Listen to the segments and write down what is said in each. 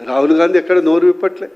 రాహుల్ గాంధీ ఎక్కడ నోరు విప్పట్లే.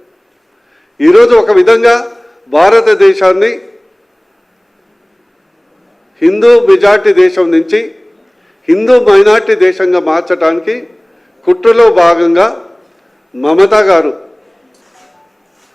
ఈరోజు ఒక విధంగా భారతదేశాన్ని హిందూ మెజార్టీ దేశం నుంచి హిందూ మైనార్టీ దేశంగా మార్చడానికి కుట్రలో భాగంగా మమతా గారు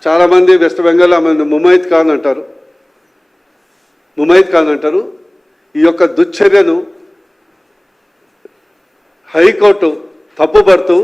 చాలామంది వెస్ట్ బెంగాల్ ఆమెను ముమైద్ ఖాన్ అంటారు. ముమైద్ ఖాన్ అంటారు. ఈ యొక్క దుశ్చర్యను హైకోర్టు తప్పుపడుతూ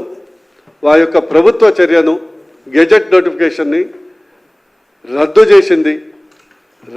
వారి యొక్క ప్రభుత్వ చర్యను గెజెట్ నోటిఫికేషన్ని రద్దు చేసింది.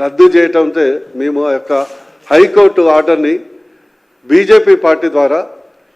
రద్దు చేయటంతో మేము ఆ యొక్క హైకోర్టు ఆర్డర్ని బీజేపీ పార్టీ ద్వారా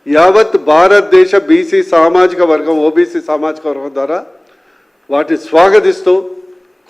యావత్ భారతదేశ బీసీ సామాజిక వర్గం ఓబీసీ సామాజిక వర్గం ద్వారా వాటిని స్వాగతిస్తూ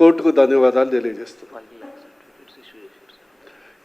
కోర్టుకు ధన్యవాదాలు తెలియజేస్తున్నాం.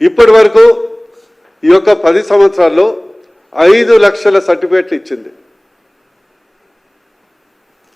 ఇప్పటి వరకు ఈ యొక్క పది సంవత్సరాల్లో ఐదు లక్షల సర్టిఫికేట్లు ఇచ్చింది.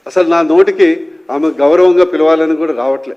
అసలు నా నోటికి ఆమె గౌరవంగా పిలవాలని కూడా రావట్లే.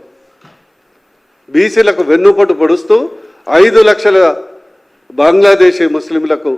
బీసీలకు వెన్నుపోటు పొడుస్తూ ఐదు లక్షల బంగ్లాదేశీ ముస్లింలకు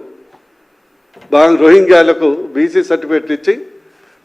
బాంగ్ రోహింగ్యాలకు బీసీ సర్టిఫికెట్లు ఇచ్చి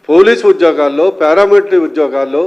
పోలీసు ఉద్యోగాల్లో పారామిలిటరీ ఉద్యోగాల్లో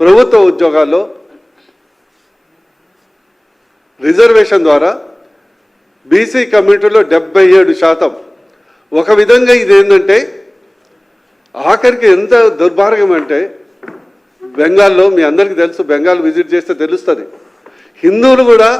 ప్రభుత్వ ఉద్యోగాల్లో రిజర్వేషన్ ద్వారా బీసీ కమ్యూనిటీలో డెబ్బై ఏడు శాతం. ఒక విధంగా ఇది ఏంటంటే ఆఖరికి ఎంత దుర్మార్గం అంటే బెంగాల్లో మీ అందరికీ తెలుసు బెంగాల్ విజిట్ చేస్తే తెలుస్తుంది. హిందువులు కూడా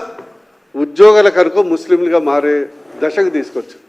ఉద్యోగాల కొరకు ముస్లింలుగా మారే దశకు తీసుకొచ్చింది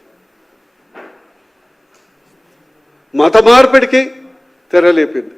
మత మార్పిడికి తెరలేపింది.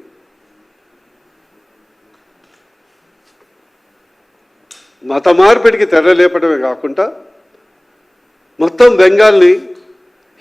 మత మార్పిడికి తెరలేపడమే కాకుండా మొత్తం బెంగాల్ని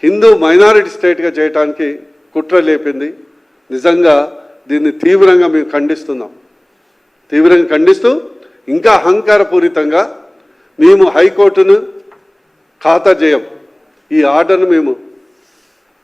హిందూ మైనారిటీ స్టేట్గా చేయటానికి కుట్ర లేపింది. నిజంగా దీన్ని తీవ్రంగా మేము ఖండిస్తున్నాం. తీవ్రంగా ఖండిస్తూ ఇంకా అహంకారపూరితంగా మేము హైకోర్టును ఖాతా చేయం. ఈ ఆర్డర్ను మేము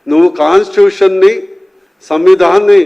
నువ్వు కాన్స్టిట్యూషన్ని సంవిధాన్ని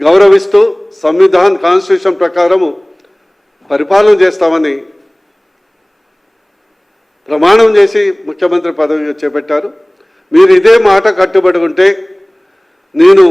గౌరవిస్తూ సంవిధాన్ కాన్స్టిట్యూషన్ ప్రకారము పరిపాలన చేస్తామని ప్రమాణం చేసి ముఖ్యమంత్రి పదవి చేపట్టారు. మీరు ఇదే మాట కట్టుబడి ఉంటే నేను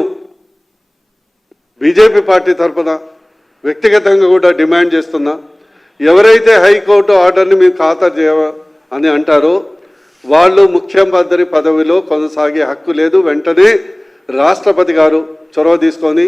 బీజేపీ పార్టీ తరఫున వ్యక్తిగతంగా కూడా డిమాండ్ చేస్తున్నా ఎవరైతే హైకోర్టు ఆర్డర్ని మేము ఖాతరు చేయ అని అంటారో వాళ్ళు ముఖ్యమంత్రి పదవిలో కొనసాగే హక్కు లేదు. వెంటనే రాష్ట్రపతి గారు చొరవ తీసుకొని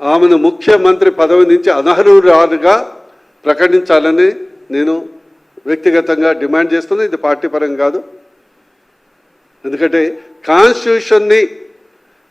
ఆమెను ముఖ్యమంత్రి పదవి నుంచి అనర్హురాలుగా ప్రకటించాలని నేను వ్యక్తిగతంగా డిమాండ్ చేస్తున్నా. ఇది పార్టీ పరం కాదు. ఎందుకంటే కాన్స్టిట్యూషన్ని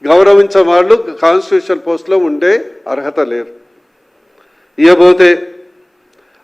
గౌరవించే వాళ్ళు కాన్స్టిట్యూషన్ పోస్ట్లో ఉండే అర్హత లేరు. ఇవ్వబోతే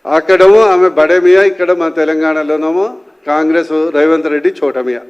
అక్కడము ఆమె బడేమియా ఇక్కడ మన తెలంగాణలోనేమో కాంగ్రెస్ రేవంత్ రెడ్డి చోటమియా.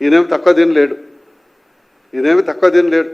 ఈయనేమి తక్కువ తినలేడు ఈయనేమి తక్కువ తినలేడు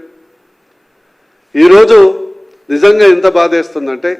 ఈరోజు నిజంగా ఎంత బాధేస్తుందంటే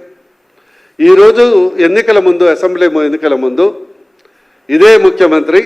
ఈరోజు ఎన్నికల ముందు అసెంబ్లీ ఎన్నికల ముందు ఇదే ముఖ్యమంత్రి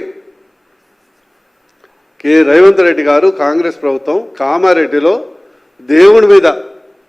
కె రేవంత్ రెడ్డి గారు కాంగ్రెస్ ప్రభుత్వం కామారెడ్డిలో దేవుడి మీద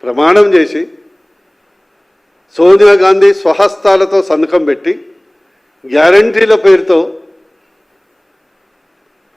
ప్రమాణం చేసి సోనియా గాంధీ స్వహస్తాలతో సంతకం పెట్టి గ్యారంటీల పేరుతో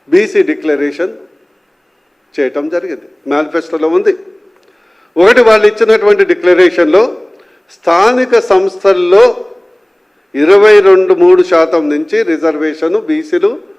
బీసీ డిక్లరేషన్ చేయటం జరిగింది. మేనిఫెస్టోలో ఉంది. ఒకటి వాళ్ళు ఇచ్చినటువంటి డిక్లరేషన్లో స్థానిక సంస్థల్లో ఇరవై రెండు మూడు శాతం నుంచి రిజర్వేషన్ బీసీలు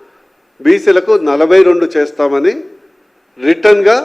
బీసీలకు నలభై రెండు చేస్తామని రిటర్న్గా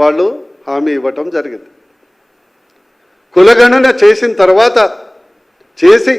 వాళ్ళు హామీ ఇవ్వటం జరిగింది. కులగణన చేసిన తర్వాత చేసి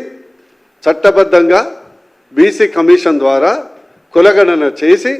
చట్టబద్ధంగా బీసీ కమిషన్ ద్వారా కులగణన చేసి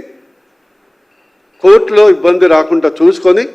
కోర్టులో ఇబ్బంది రాకుండా చూసుకొని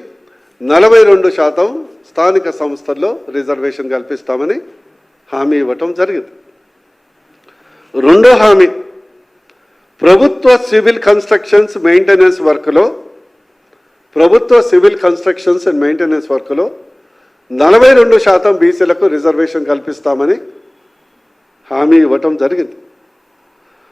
నలభై రెండు శాతం స్థానిక సంస్థల్లో రిజర్వేషన్ కల్పిస్తామని హామీ ఇవ్వటం జరిగింది. రెండో హామీ ప్రభుత్వ సివిల్ కన్స్ట్రక్షన్స్ మెయింటెనెన్స్ వర్క్లో ప్రభుత్వ సివిల్ కన్స్ట్రక్షన్స్ అండ్ మెయింటెనెన్స్ వర్క్లో నలభై రెండు శాతం బీసీలకు రిజర్వేషన్ కల్పిస్తామని హామీ ఇవ్వటం జరిగింది.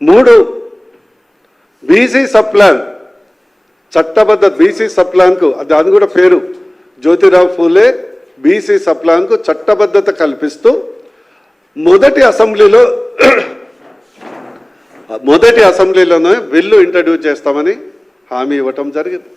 మూడు బీసీ సప్లాన్ చట్టబద్ధ బీసీ సప్లాన్కు దాని కూడా పేరు జ్యోతిరావు ఫూలే బీసీ సప్లాన్కు చట్టబద్ధత కల్పిస్తూ మొదటి అసెంబ్లీలో మొదటి అసెంబ్లీలోనే బిల్లు ఇంట్రడ్యూస్ చేస్తామని హామీ ఇవ్వటం జరిగింది.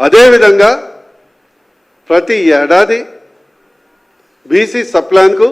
అదేవిధంగా ప్రతి ఏడాది బీసీ సప్లాన్కు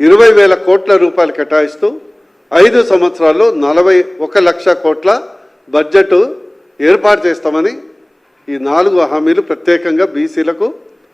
ఇరవై వేల కోట్ల రూపాయలు కేటాయిస్తూ ఐదు సంవత్సరాల్లో నలభై ఒక లక్ష కోట్ల బడ్జెట్ ఏర్పాటు చేస్తామని ఈ నాలుగు హామీలు ప్రత్యేకంగా బీసీలకు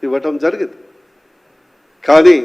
ఇవ్వటం జరిగింది. కానీ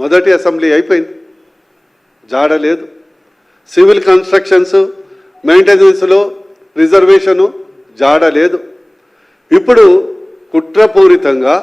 మొదటి అసెంబ్లీ అయిపోయింది. జాడలేదు సివిల్ కన్స్ట్రక్షన్స్ మెయింటెనెన్స్లో రిజర్వేషను జాడ లేదు ఇప్పుడు కుట్రపూరితంగా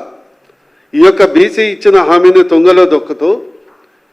ఈ యొక్క బీసీ ఇచ్చిన హామీని తుంగలో దొక్కుతూ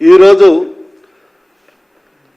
ఈరోజు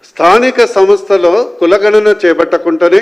స్థానిక సంస్థలో కులగణన చేపట్టకుండానే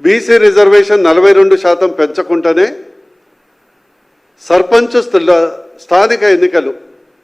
బీసీ రిజర్వేషన్ నలభై రెండు శాతం పెంచకుండానే సర్పంచ్ స్థానిక ఎన్నికలు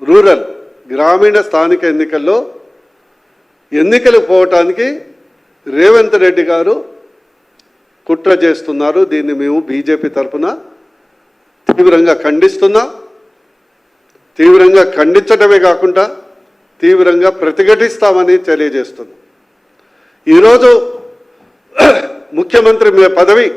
రూరల్ గ్రామీణ స్థానిక ఎన్నికల్లో ఎన్నికలు పోవటానికి రేవంత్ రెడ్డి గారు కుట్ర చేస్తున్నారు. దీన్ని మేము బీజేపీ తరఫున తీవ్రంగా ఖండిస్తున్నాం. తీవ్రంగా ఖండించడమే కాకుండా తీవ్రంగా ప్రతిఘటిస్తామని తెలియజేస్తున్నాం. ఈరోజు ముఖ్యమంత్రి మీ పదవి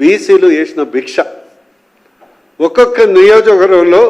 బీసీలు వేసిన భిక్ష. ఒక్కొక్క నియోజకవర్గంలో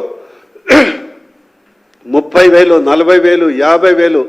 ముప్పై వేలు నలభై వేలు యాభై వేలు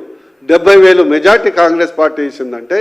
డెబ్బై వేలు మెజార్టీ కాంగ్రెస్ పార్టీ ఇచ్చిందంటే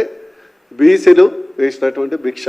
బీసీలు వేసినటువంటి భిక్ష.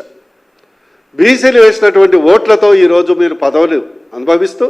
బీసీలు వేసినటువంటి ఓట్లతో ఈరోజు మీరు పదవులు అనుభవిస్తూ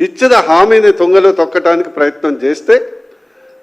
ఇచ్చిన హామీని తొంగలో తొక్కటానికి ప్రయత్నం చేస్తే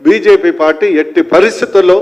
బీజేపీ పార్టీ ఎట్టి పరిస్థితుల్లో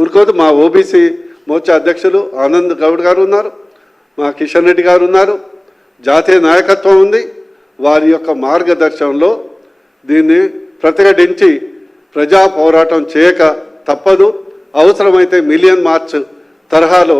ఊరుకోదు. మా ఓబీసీ మోర్చా అధ్యక్షులు ఆనంద్ గౌడ్ గారు ఉన్నారు మా కిషన్ రెడ్డి గారు ఉన్నారు జాతీయ నాయకత్వం ఉంది. వారి యొక్క మార్గదర్శనంలో దీన్ని ప్రతిఘటించి ప్రజా పోరాటం చేయక తప్పదు. అవసరమైతే మిలియన్ మార్చ్ తరహాలో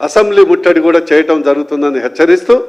అసెంబ్లీ ముట్టడి కూడా చేయటం జరుగుతుందని హెచ్చరిస్తూ